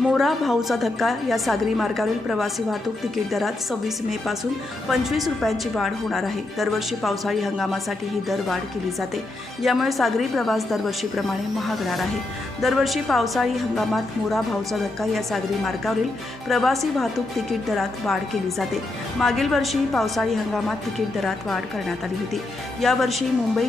मोरा भाऊचा धक्का. या सागरी मार्गावरील प्रवासी वाहतूक तिकीट दरात सव्वीस मे पासून पंचवीस रुपयांची वाढ होणार आहे. दरवर्षी पावसाळी हंगामासाठी ही दर वाढ केली जाते. यामुळे सागरी प्रवास दरवर्षीप्रमाणे महागणार आहे. दरवर्षी पावसाळी हंगामात मोरा भाऊचा धक्का. या सागरी मार्गावरील प्रवासी वाहतूक तिकीट दरात वाढ केली जाते. मागील वर्षी पावसाळी हंगामात तिकीट दरात वाढ करण्यात आली होती. यावर्षी मुंबई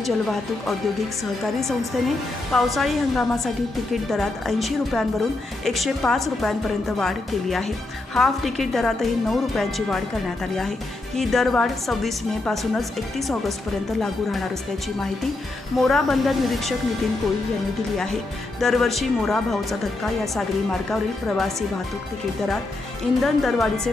जलवाहतूक औद्योगिक सहकारी संस्थेने पावसाळी हंगामासाठी तिकीट दरात ऐंशी रुपयांवरून एकशे पाच रुपयांपर्यंत वाढ केली आहे. हाफ तिकीट दरातही नऊ रुपयांची वाढ करण्यात आली आहे. ही दरवाढ सव्वीस मे पासूनच एकतीस ऑगस्टपर्यंत लागू राहणार असल्याची माहिती मोरा बंदर निरीक्षक नितीन कोळी यांनी दिली आहे. दरवर्षी मोरा भाऊचा धक्का या सागरी मार्गावरील प्रवासी वाहतूक तिकीट दरात. इंधन दरवाढीचे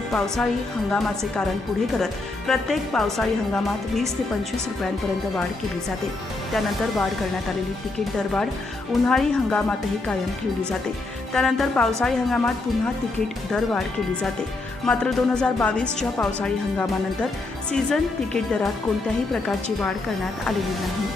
पावसाळी हंगामाचे कारण पुढे करत प्रत्येक पावसाळी हंगामात वीस ते पंचवीस रुपयांपर्यंत वाढ केली जाते. त्यानंतर वाढ करण्यात आलेली तिकीट दरवाढ उन्हाळी हंगामातही कायम ठेवली जाते. त्यानंतर पावसाळी हंगामात पुन्हा तिकीट दरवाढ केली जाते. मात्र दोन हजार बावीसच्या पावसाळी हंगामानंतर सीझन तिकीट दरात कोणत्याही प्रकारची वाढ करण्यात आलेली नाही.